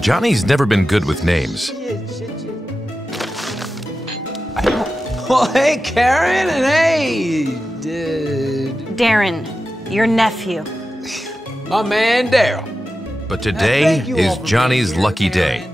Johnny's never been good with names. Well, hey, Karen, and hey, dude. Darren, your nephew. My man, Daryl. But today thank you all is Johnny's here, lucky Karen. day.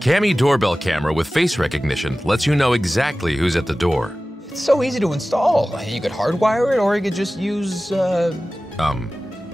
Kami doorbell camera with face recognition lets you know exactly who's at the door. It's so easy to install. You could hardwire it, or you could just use uh, Um,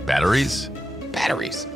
batteries? batteries.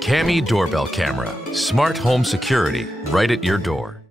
Kami doorbell camera. Smart home security right at your door.